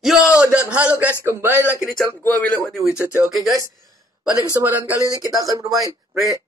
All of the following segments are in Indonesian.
Yo dan halo guys, kembali lagi di channel gua William Adi Wicaca. Oke guys, pada kesempatan kali ini kita akan bermain re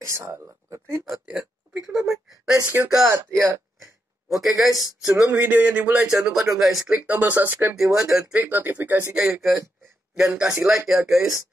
eh salah bukan reload ya, tapi namanya rescue card ya. Oke guys, sebelum videonya dimulai jangan lupa dong guys klik tombol subscribe di bawah dan klik notifikasinya ya guys dan kasih like ya guys.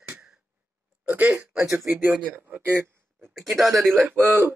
Oke, lanjut videonya. Oke, kita ada di level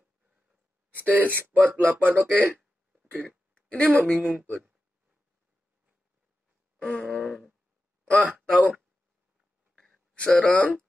stage 48 oke. Oke, ini membingungkan. Hmm. Ah, tahu. Serang.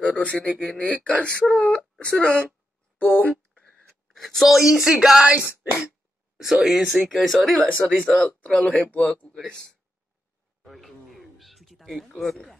Terus ini gini kan serang, serang. Boom. So easy guys. So easy guys. Sorry lah, sorry terlalu heboh aku guys. Ikut.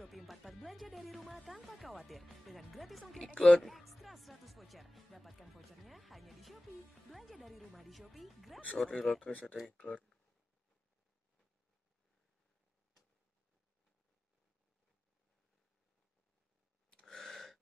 Shopee 44 belanja dari rumah tanpa khawatir. Dengan gratis ongkir Iklan. ekstra 100 voucher. Dapatkan vouchernya hanya di Shopee. Belanja dari rumah di Shopee gratis. Sorry lah guys ada iklan.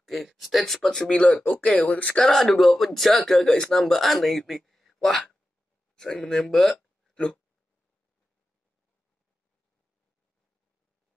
Oke, stage 49. Oke, sekarang ada dua penjaga guys, nambah aneh ini. Wah, saya menembak. Loh.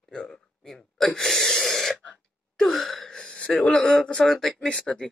Ya, Duh, saya ulang eh, kesalahan teknis tadi.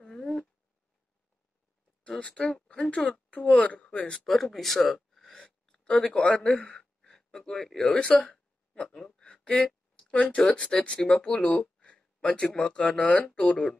Hmm. Terus tuh hancur keluar, wes baru bisa. Tadi kok aneh. Aku ya wes lah. Oke, lanjut stage 50. Mancing makanan turun.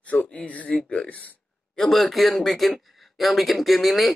So easy guys. Yang bagian bikin yang bikin game ini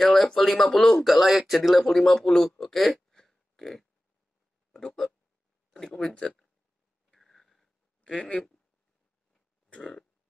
yang level 50 nggak layak jadi level 50, oke? Oke. Aduh kok tadi kepencet. Oke, ini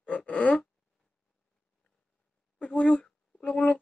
Heeh. Wih, wih, wih. Ulang, ulang.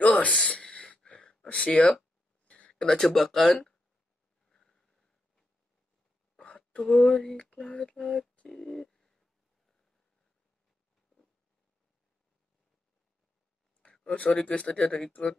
Yos. Siap. Kena jebakan. Aduh, iklan lagi. Oh, sorry guys, tadi ada iklan.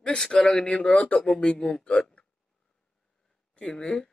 Oke, sekarang ini rotok membingungkan. Gini.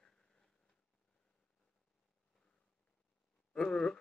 Uh,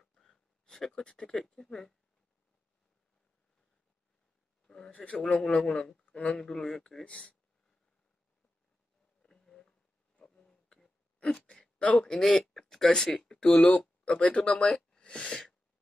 saya kok jadi kayak gini. Saya, saya ulang, ulang, ulang. Ulang dulu ya guys. Hmm, Tahu, ini dikasih dulu, apa itu namanya?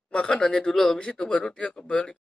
Makanannya dulu, habis itu baru dia kembali.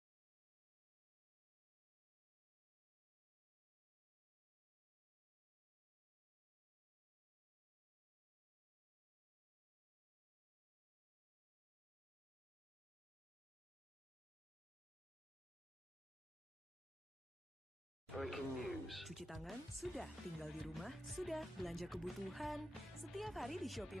Cuci tangan sudah, tinggal di rumah sudah, belanja kebutuhan. Setiap hari di Shopee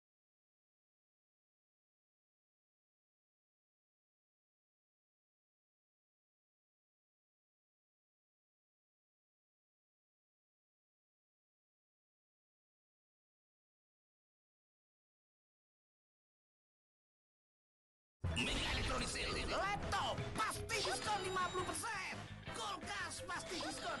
Laptop pasti diskon 50%. Kulkas pasti diskon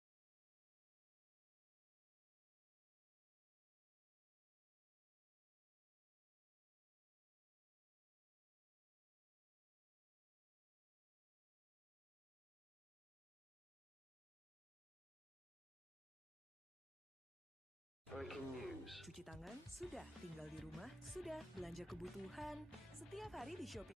Breaking news. Cuci tangan? Sudah. Tinggal di rumah? Sudah. Belanja kebutuhan? Setiap hari di Shopee.